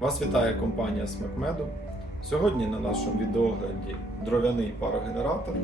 Вас вітає компанія Смекмеду. Сьогодні на нашому відеогляді дров'яний парогенератор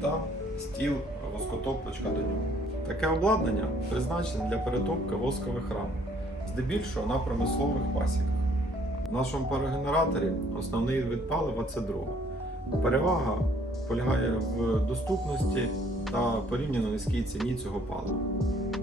та стіл воскотопочка до нього. Таке обладнання призначене для перетопки воскових рам, здебільшого на промислових пасіках. В нашому парогенераторі основний вид палива це дрова. Перевага полягає в доступності та порівняно низькій ціні цього палива.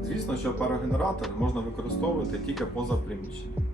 Звісно, що парогенератор можна використовувати тільки поза приміщенням.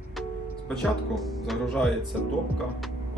Спочатку загружається топка,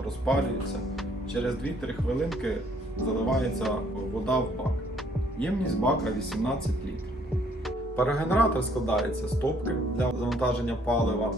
розпалюється. Через 2-3 хвилинки заливається вода в бак. Ємність бака 18 літрів. Парогенератор складається з топки для завантаження палива,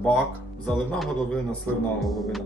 бак, заливна головина, сливна головина,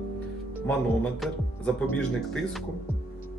манометр, запобіжник тиску,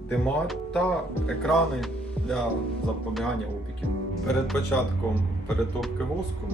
димар та екрани для запобігання опіків. Перед початком перетопки воску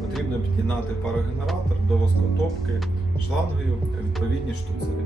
потрібно під'єднати парогенератор до воскотопки шлангою відповідні штуцери.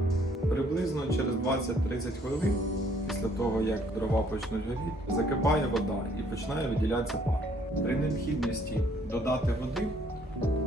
Приблизно через 20-30 хвилин після того, як дрова почнуть горіти, закипає вода і починає виділятися пар. При необхідності додати води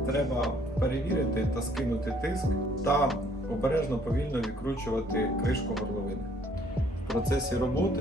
треба перевірити та скинути тиск та обережно повільно відкручувати кришку горловини. В процесі роботи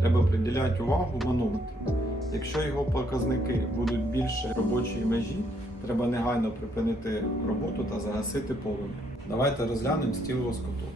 треба приділяти увагу манометру. Якщо його показники будуть більше робочої межі, треба негайно припинити роботу та загасити полум'я. Давайте розглянемо стіл воскотопку.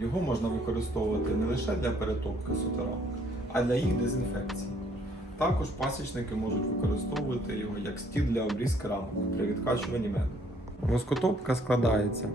Його можна використовувати не лише для перетопки сутерамок, а й для їх дезінфекції. Також пасічники можуть використовувати його як стіл для обрізки рамок при відкачуванні меду. Воскотопка складається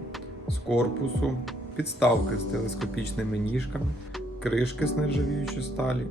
з корпусу, підставки з телескопічними ніжками, кришки з нержавіючої сталі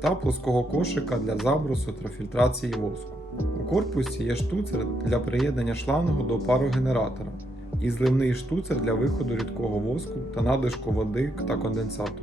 та плоского кошика для забросу та фільтрації воску. У корпусі є штуцер для приєднання шлангу до парогенератора і зливний штуцер для виходу рідкого воску та надлишку води та конденсату.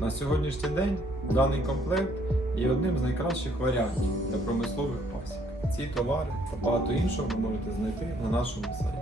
На сьогоднішній день даний комплект є одним з найкращих варіантів для промислових пасік. Ці товари та багато іншого ви можете знайти на нашому сайті.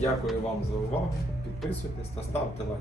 Дякую вам за увагу, підписуйтесь та ставте лайк.